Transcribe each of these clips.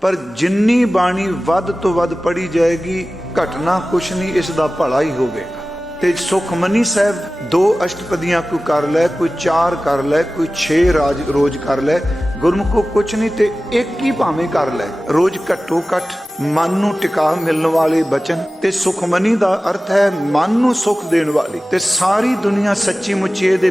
ਪਰ ਜਿੰਨੀ ਬਾਣੀ ਵੱਧ ਤੋਂ ਵੱਧ ਪੜੀ ਜਾਏਗੀ, ਘਟਨਾ ਕੁਛ ਨਹੀਂ, ਇਸ ਦਾ ਭਲਾ ਹੀ ਹੋਵੇਗਾ। ਤੇ ਸੁਖਮਨੀ ਸਾਹਿਬ ਦੋ ਅਸ਼ਟਪਦੀਆਂ ਕੋਈ ਕਰ ਲੈ, ਕੋਈ ਚਾਰ ਕਰ ਲੈ, ਕੋਈ 6 ਰਾਜ ਰੋਜ਼ ਕਰ ਲੈ, ਗੁਰਮੁਖੋ ਕੁਛ ਨਹੀਂ ਤੇ ਇੱਕ ਹੀ ਭਾਵੇਂ ਕਰ ਲੈ। ਰੋਜ਼ ਘੱਟੋ ਘੱਟ ਮਨ ਨੂੰ ਟਿਕਾ ਮਿਲਣ ਵਾਲੇ ਬਚਨ। ਤੇ ਸੁਖਮਨੀ ਦਾ ਅਰਥ ਹੈ ਮਨ ਨੂੰ ਸੁਖ ਦੇਣ ਵਾਲੀ। ਤੇ ਸਾਰੀ ਦੁਨੀਆ ਸੱਚੀ ਮੁੱਚੀ ਦੇ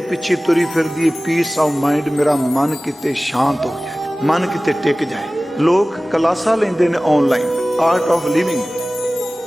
ਪਿੱਛੇ ਤੁਰੀ ਫਿਰਦੀ ਹੈ ਪੀਸ ਆਫ ਮਾਈਂਡ ਮੇਰਾ ਮਨ ਕਿਤੇ ਸ਼ਾਂਤ ਹੋ ਜਾਏ, ਮਨ ਕਿਤੇ ਟਿਕ ਜਾਏ। ਲੋਕ ਕਲਾਸਾਂ ਲੈਂਦੇ ਨੇ ਆਨਲਾਈਨ ਆਰਟ ਆਫ ਲਿਵਿੰਗ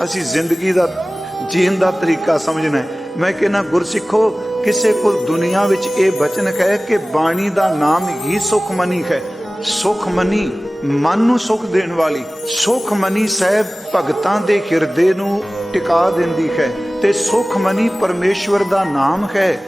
ਅਸੀਂ ਜ਼ਿੰਦਗੀ ਦਾ, ਜੀਣ ਦਾ ਤਰੀਕਾ ਸਮਝਣਾ ਮੈਂ ਕਹਿੰਦਾ, ਗੁਰਸਿੱਖੋ, ਕਿਸੇ ਕੋਲ ਦੁਨੀਆ ਵਿੱਚ ਇਹ ਬਚਨ ਹੈ ਕਿ ਬਾਣੀ ਦਾ ਨਾਮ ਹੀ ਸੁਖਮਨੀ ਹੈ। ਸੁਖਮਨੀ, ਮਨ ਨੂੰ ਸੁਖ ਦੇਣ ਵਾਲੀ। ਸੁਖਮਨੀ ਸਾਹਿਬ ਭਗਤਾਂ ਦੇ ਹਿਰਦੇ ਨੂੰ ਟਿਕਾ ਦਿੰਦੀ ਹੈ। ਤੇ ਸੁਖਮਨੀ ਪਰਮੇਸ਼ਵਰ ਦਾ ਨਾਮ ਹੈ।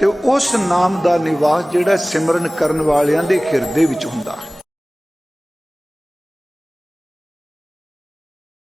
ਤੇ ਉਸ ਨਾਮ ਦਾ ਨਿਵਾਸ ਜਿਹੜਾ ਸਿਮਰਨ ਕਰਨ ਵਾਲਿਆਂ ਦੇ ਹਿਰਦੇ ਵਿੱਚ ਹੁੰਦਾ ਹੈ।